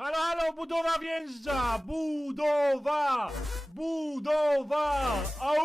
Halo, halo, budowa wjeżdża! Budowa! Budowa! Au!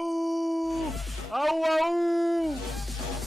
Au, au!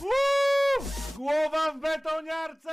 Uuu! Głowa w betoniarce!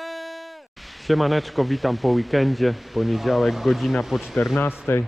Siemaneczko, witam po weekendzie. Poniedziałek, godzina po 14. Yy,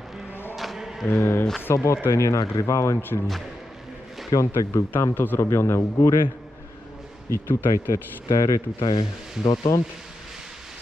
W sobotę nie nagrywałem, czyli piątek był tamto zrobione u góry. I tutaj te cztery, tutaj dotąd.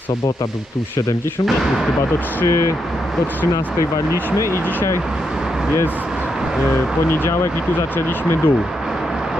Sobota był tu 70 metrów, chyba do, 3, do 13 waliliśmy i dzisiaj jest e, poniedziałek i tu zaczęliśmy dół.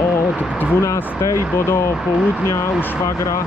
Od 12, bo do południa u szwagra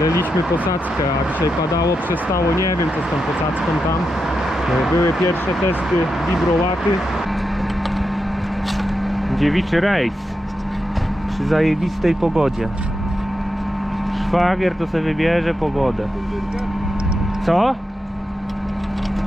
leliśmy posadzkę, a dzisiaj padało, przestało, nie wiem co z tą posadzką tam. E, Były pierwsze testy wibrołaty. Dziewiczy rejs przy zajebistej pogodzie. Szwagier to sobie wybierze pogodę. Co?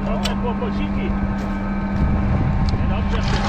Dobre kłopociki. Dobrze.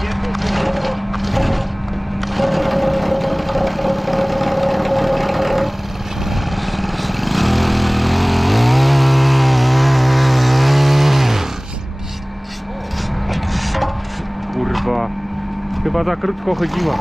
Chyba za krótko chodziła.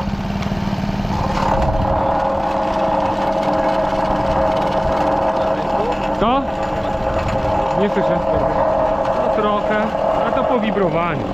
Co? Nie słyszę. No trochę, a to po wibrowaniu.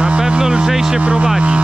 Na pewno lżej się prowadzi.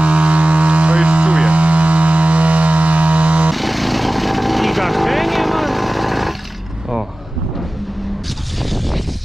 To już czuję. I gaszenie ma. O.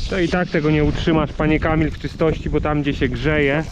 To i tak tego nie utrzymasz, panie Kamil, w czystości, bo tam gdzie się grzeje,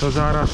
to zaraz...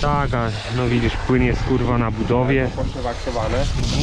Tak, a no widzisz, płyn jest kurwa na budowie.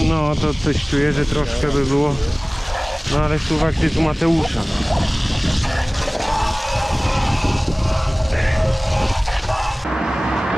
No to coś czuję, że troszkę by było. No ale suwak jest u Mateusza.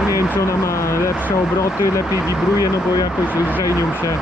Nie wiem czy ona ma lepsze obroty, lepiej wibruje, no bo jakoś lżej nią się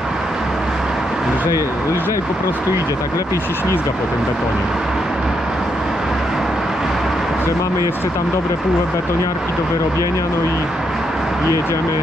lżej, lżej po prostu idzie, tak lepiej się ślizga po tym betonie. Że mamy jeszcze tam dobre pół betoniarki do wyrobienia, no i, jedziemy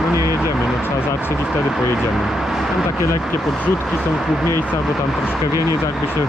no nie jedziemy, no trzeba zatrzeć i wtedy pojedziemy. Tam takie lekkie podrzutki są pół miejsca, bo tam troszkę wieniec jakby się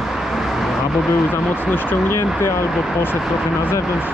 albo był za mocno ściągnięty, albo poszedł trochę na zewnątrz.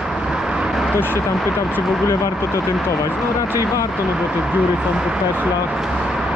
Ktoś się tam pytał, czy w ogóle warto to tynkować. No raczej warto, no bo te dziury są po koszlach,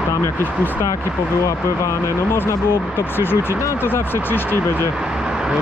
tam jakieś pustaki powyłapywane, no można było to przyrzucić, no ale to zawsze czyściej będzie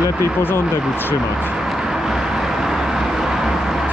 lepiej porządek utrzymać.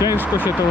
Ciężko się to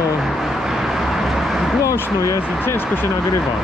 głośno jest i ciężko się nagrywa.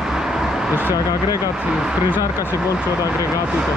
Jeszcze jak agregat, sprężarka się włączy od agregatu, to...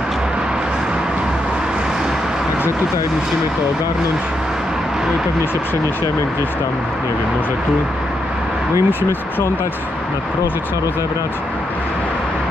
Także tutaj musimy to ogarnąć. No i pewnie się przeniesiemy gdzieś tam, nie wiem, może tu. No i musimy sprzątać, nadproże trzeba rozebrać.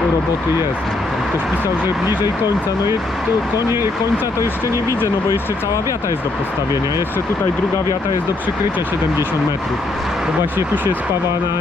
Bo roboty jest. Ktoś pisał, że bliżej końca, no i to, to nie, końca to jeszcze nie widzę, no bo jeszcze cała wiata jest do postawienia. Jeszcze tutaj druga wiata jest do przykrycia 70 metrów. To właśnie tu się spawa, na,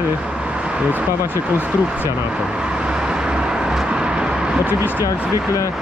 spawa się konstrukcja na to. Oczywiście jak zwykle e,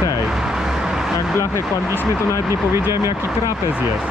tej, jak blachę kładliśmy, to nawet nie powiedziałem jaki trapez jest.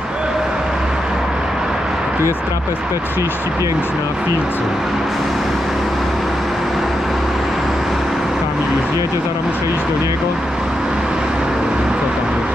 Tu jest trapez P35 na filcu. Kamil już jedzie, zaraz muszę iść do niego. Co tam jest?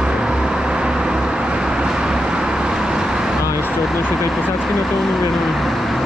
A, jeszcze odnośnie tej posadzki, no to mówię, no,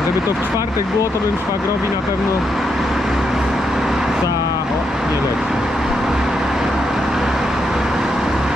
żeby to w czwartek było, to bym szwagrowi na pewno za... O, nie dobrze.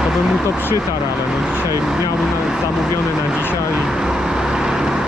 To bym mu to przytarł, ale no dzisiaj miał zamówione na dzisiaj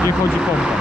nie chodzi pompa.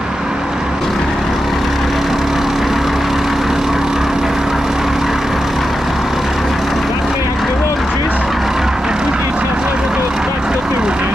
Zawsze jak wyłączysz, to później trzeba znowu to dać do tyłu, nie?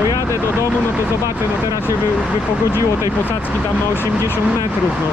Pojadę do domu, no to zobaczę, no teraz się wy, wypogodziło tej posadzki, tam ma 80 metrów, no.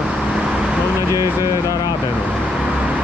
Mam nadzieję, że da radę.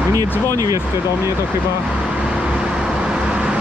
No Nie dzwonił jeszcze do mnie, to chyba,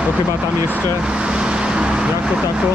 to chyba tam jeszcze, jako tako,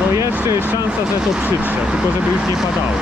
no jeszcze jest szansa, że to przytrze, tylko żeby już nie padało.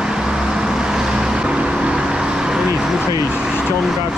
No nic, muszę iść ściągać.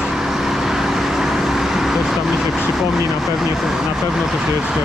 Coś tam mi się przypomni, na, pewnie, na pewno to się jeszcze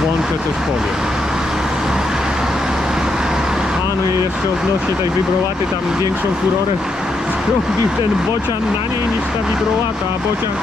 włączę, coś powiem. A no i jeszcze odnośnie tej wibrołaty, tam większą furorę zrobił ten bocian na niej niż ta wibrołata, a bocian,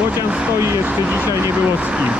bocian stoi jeszcze dzisiaj, nie było z kim.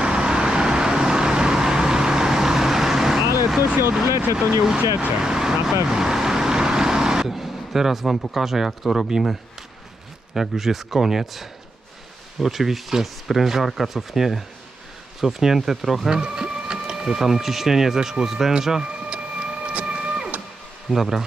Ale co się odwlecze, to nie uciecze, na pewno. Teraz wam pokażę jak to robimy, jak już jest koniec. Oczywiście sprężarka cofnie, cofnięte trochę, to tam ciśnienie zeszło z węża. Dobra,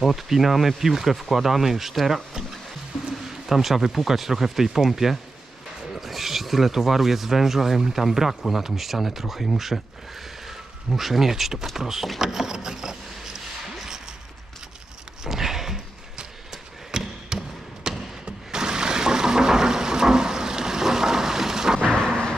odpinamy, piłkę wkładamy już teraz. Tam trzeba wypukać trochę w tej pompie. Jeszcze tyle towaru jest wężu, ale mi tam brakło na tą ścianę trochę i muszę, muszę mieć to po prostu.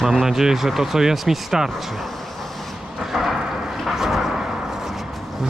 Mam nadzieję, że to co jest mi starczy.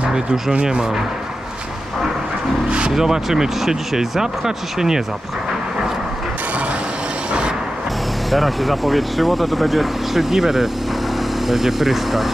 Zbyt dużo nie mam. I zobaczymy, czy się dzisiaj zapcha, czy się nie zapcha. Teraz się zapowietrzyło, to to będzie 3 dni będę, będzie pryskać.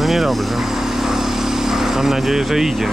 No niedobrze. Mam nadzieję, że idzie.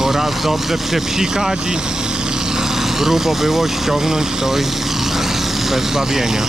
Bo raz dobrze przepsikać i grubo było ściągnąć to i bez bawienia.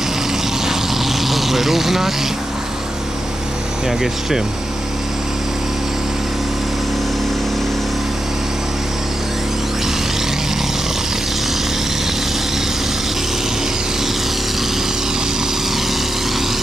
Wyrównać jak jest czym.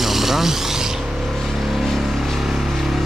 Dobra.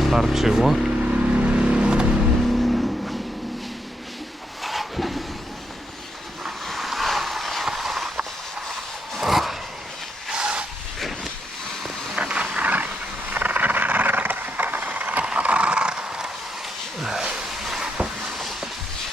Starczyło.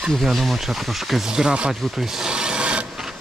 Tu wiadomo trzeba troszkę zdrapać, bo to jest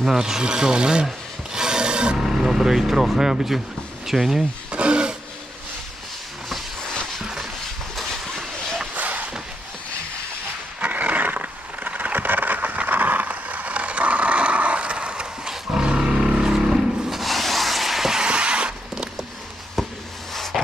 nadrzucone. Dobre i trochę, a będzie cieniej.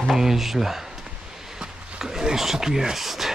Nieźle. Tylko ile jeszcze tu jest?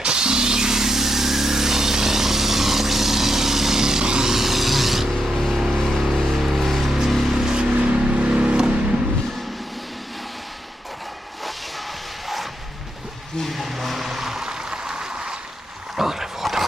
Ale woda.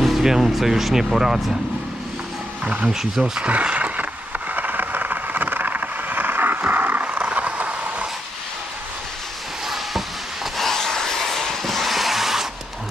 Nic więcej już nie poradzę. Tak musi zostać.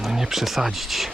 No nie przesadzić.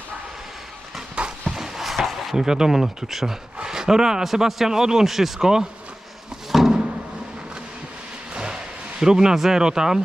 Nie wiadomo, no tu trzeba. Dobra, Sebastian, odłącz wszystko. Zrób na zero tam.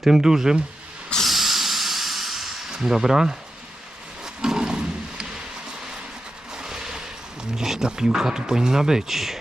Tym dużym. Dobra. Gdzieś ta piłka tu powinna być.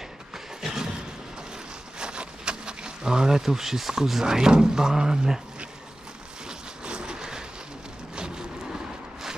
Ale to wszystko zajebane.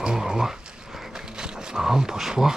O, o, poszło.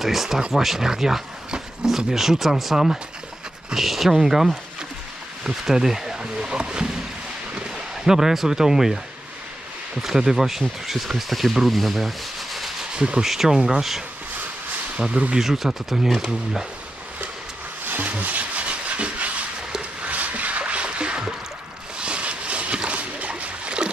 To jest tak właśnie jak ja sobie rzucam sam i ściągam, to wtedy... Dobra, ja sobie to umyję. to wtedy właśnie to wszystko jest takie brudne, bo jak tylko ściągasz, a drugi rzuca, to to nie jest w ogóle.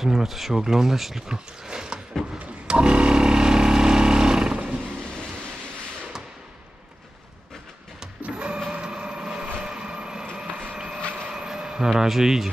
Tu nie ma co się oglądać, tylko na razie idzie.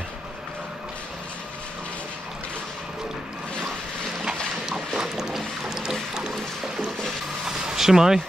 Trzymaj.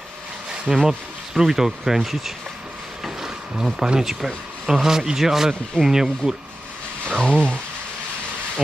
Nie mo spróbuj to kręcić. O, panie ci pe... Aha, idzie, ale u mnie u góry. O. O.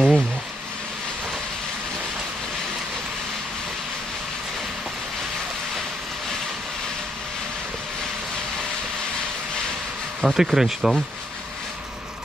A ty kręć tą.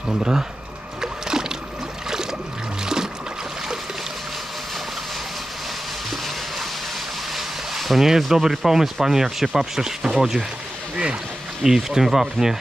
Dobra. To nie jest dobry pomysł, panie, jak się paprzesz w tej wodzie i w tym wapnie.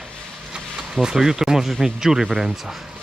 Bo to jutro możesz mieć dziury w rękach.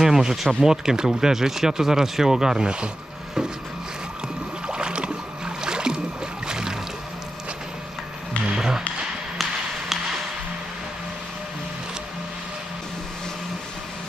Nie, może trzeba młotkiem to uderzyć. Ja to zaraz się ogarnę. Dobra.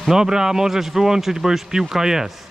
Dobra, możesz wyłączyć, bo już piłka jest.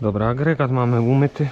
Dobra, agregat mamy umyty.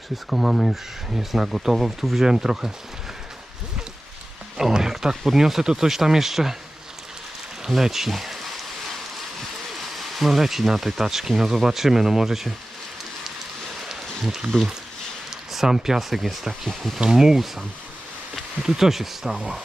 Wszystko mamy już, jest na gotowo. Tu wziąłem trochę. O, jak tak podniosę, to coś tam jeszcze leci. No leci na tej taczki, no zobaczymy, no może się... Bo tu był sam piasek jest taki i to muł sam. I tu co się stało?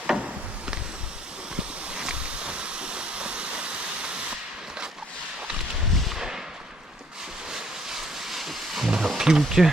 Na piłkę.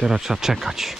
Teraz trzeba czekać.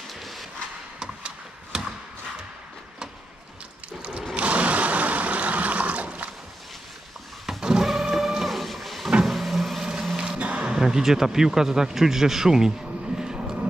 Jak idzie ta piłka, to tak czuć, że szumi.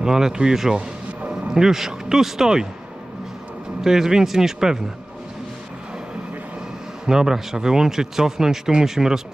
No ale tu już o. Już tu stoi. To jest więcej niż pewne. Dobra, trzeba wyłączyć, cofnąć. Tu musimy roz,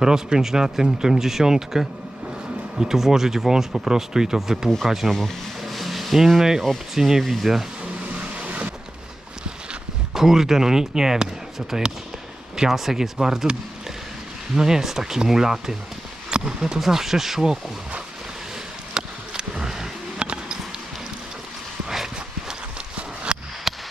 rozpiąć na tym tę dziesiątkę i tu włożyć wąż po prostu i to wypłukać, no bo innej opcji nie widzę. Kurde, no nie, nie wiem co to jest. Piasek jest bardzo, no jest taki mulaty. No, no to zawsze szło, kurwa.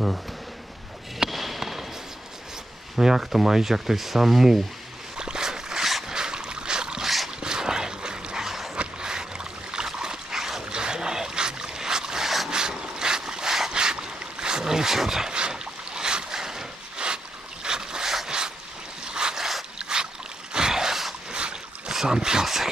No. No jak to ma iść, jak to jest sam muł? No i co? Sam piasek.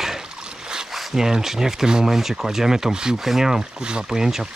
Nie wiem, czy nie w tym momencie kładziemy tą piłkę. Nie mam kurwa pojęcia.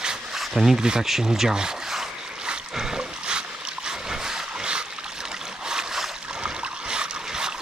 To nigdy tak się nie działo.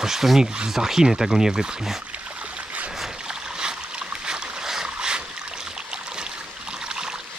Aż to nikt za Chiny tego nie wypchnie.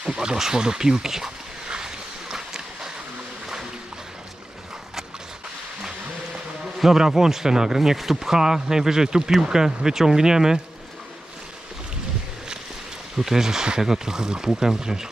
Chyba doszło do piłki. Dobra, włącz ten nagry. Niech tu pcha, najwyżej tu piłkę wyciągniemy. Tu też jeszcze tego trochę wypłukam przecież.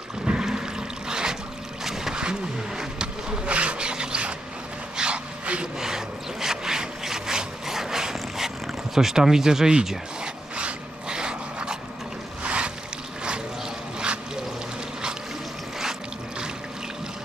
Coś tam widzę, że idzie.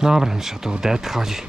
Dobra, trzeba to odetchać.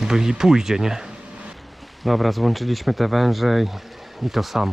Bo i pójdzie, nie? Dobra, złączyliśmy te węże i, i to samo.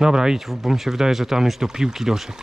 Dobra, idź, bo mi się wydaje, że tam już do piłki doszedł.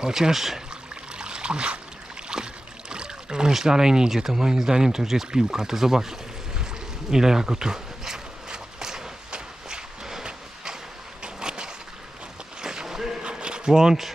Chociaż... Już dalej nie idzie, to moim zdaniem to już jest piłka, to zobacz ile ja go tu... Łącz.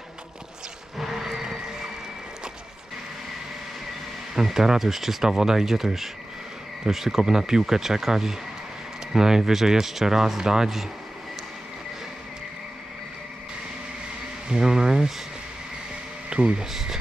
Teraz już czysta woda idzie, to już, to już tylko na piłkę czekać i najwyżej jeszcze raz dać gdzie ona jest? tu jest.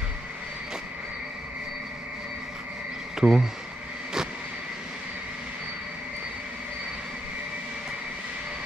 Tu.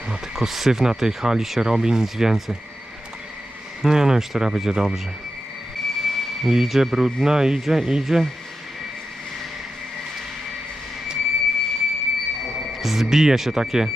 No tylko syf na tej hali się robi nic więcej. Nie no już teraz będzie dobrze. Idzie brudna idzie idzie. Zbije się takie,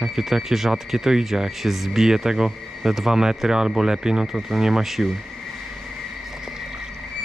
takie, takie rzadkie to idzie. Jak się zbije tego te 2 metry albo lepiej, no to to nie ma siły.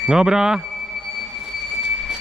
Dobra.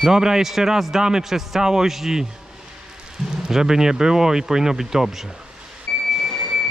Dobra, jeszcze raz damy przez całość i żeby nie było i powinno być dobrze.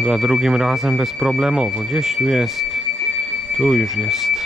Za drugim razem bezproblemowo. Gdzieś tu jest. Tu już jest.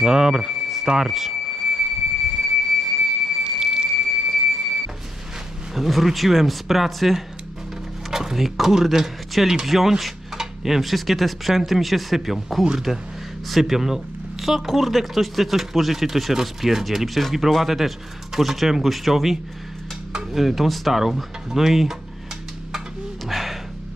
Dobra, starczy. Wróciłem z pracy. No i kurde, chcieli wziąć. Nie wiem, wszystkie te sprzęty mi się sypią. Kurde, sypią. No co kurde, ktoś chce coś pożyczyć, to się rozpierdzieli. Przecież wibrołatę też pożyczyłem gościowi. y, tą starą. No i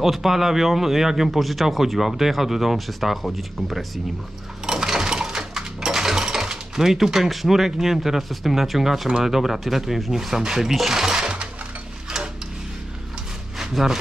odpalał ją, jak ją pożyczał, chodziła. Dojechał do domu, przestała chodzić, kompresji nie ma. No i tu pęk sznurek, nie wiem teraz co z tym naciągaczem, ale dobra, tyle to już niech sam se wisi. Zaraz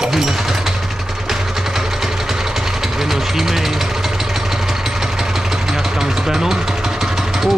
wynosimy i jak tam z Beną?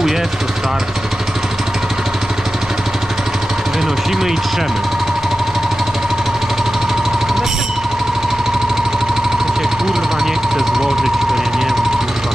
Jest, to starczy. Wynosimy i trzemy. Kurwa nie chce złożyć, to ja nie wiem, kurwa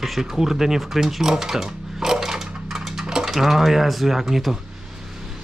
to się kurde nie wkręciło w to. O Jezu, jak mnie to...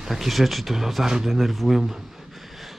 Takie rzeczy to zaraz denerwują.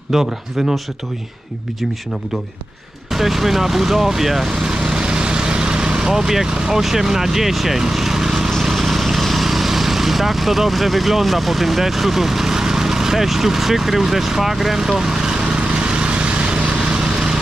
Dobra, wynoszę to i, i widzimy się na budowie. Jesteśmy na budowie. Obiekt 8 na 10 I tak to dobrze wygląda po tym deszczu. Tu teściu przykrył ze szwagrem, to,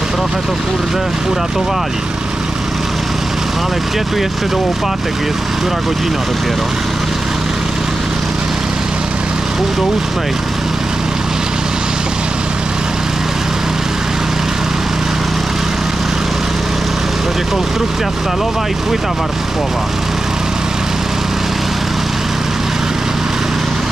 to trochę to kurde uratowali. Ale gdzie tu jeszcze do łopatek jest? Która godzina dopiero? Pół do ósmej. Będzie konstrukcja stalowa i płyta warstwowa.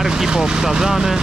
Marki poobsadzane.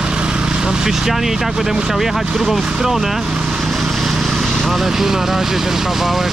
Tam przy ścianie i tak będę musiał jechać drugą stronę. Ale tu na razie ten kawałek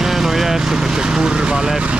nie no jeszcze to się kurwa lepi.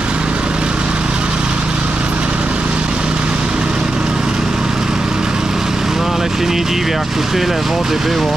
No ale się nie dziwię jak tu tyle wody było.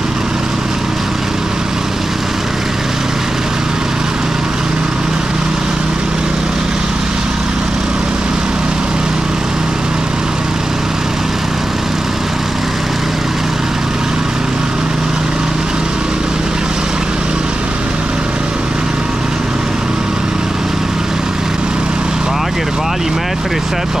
Wali metry setą.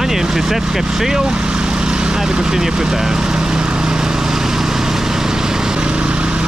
A nie wiem, czy setkę przyjął? Ja tego się nie pytałem.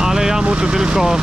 Ale ja mu tu tylko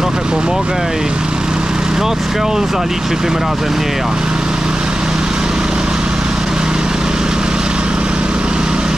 trochę pomogę i nockę on zaliczy tym razem, nie ja.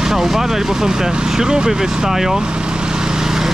Trzeba uważać, bo są te śruby wystają.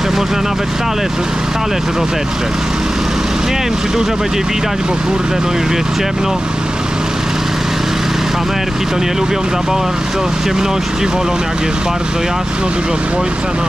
Jeszcze można nawet talerz, talerz rozetrzeć. Nie wiem czy dużo będzie widać, bo kurde no już jest ciemno. Kamerki to nie lubią za bardzo ciemności, wolą jak jest bardzo jasno, dużo słońca, no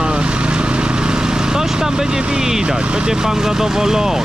coś tam będzie widać, będzie pan zadowolony.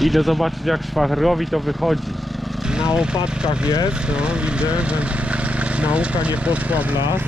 Idę zobaczyć jak szwachrowi to wychodzi. Na łopatkach jest, no widzę, że nauka nie poszła w las.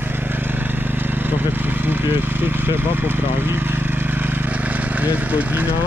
Trochę przyśnieg jeszcze trzeba poprawić. Jest godzina.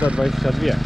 Druga, dwadzieścia dwie.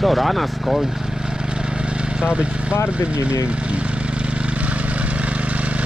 do rana skończy. Trzeba być twardym, nie miękkim.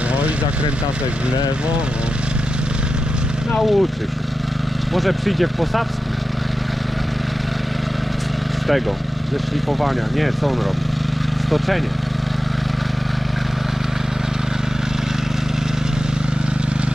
No i zakrętaszek w lewo. O. Nauczy się. Może przyjdzie w posadzki. Z tego, ze szlifowania. Nie, co on robi? Stoczenie.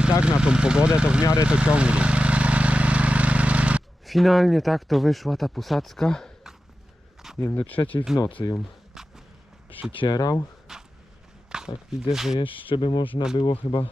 Tak na tą pogodę to w miarę to ciągnie. Finalnie tak to wyszła ta posadzka. Nie wiem, do trzeciej w nocy ją przycierał. Tak widzę, że jeszcze by można było chyba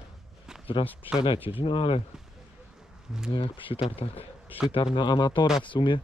raz przelecieć. No ale no jak przytarł tak, przytarł na amatora w sumie,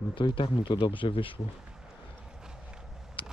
no to i tak mu to dobrze wyszło.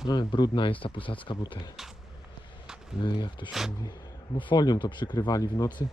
No brudna jest ta posadzka, bo te, e, jak to się mówi, bo folią to przykrywali w nocy.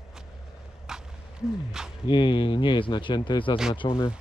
Nie, nie jest nacięte, jest zaznaczone,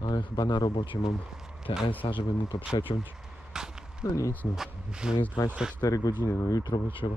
ale chyba na robocie mam TS-a, żeby mu to przeciąć. No nic, no. no jest 24 godziny, no jutro by trzeba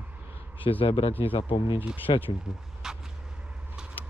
się zebrać, nie zapomnieć i przeciąć. No.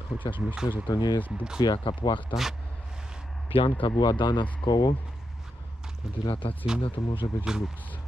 Chociaż myślę, że to nie jest Bóg jaka płachta. Pianka była dana w koło. Ta dylatacyjna to może będzie luks.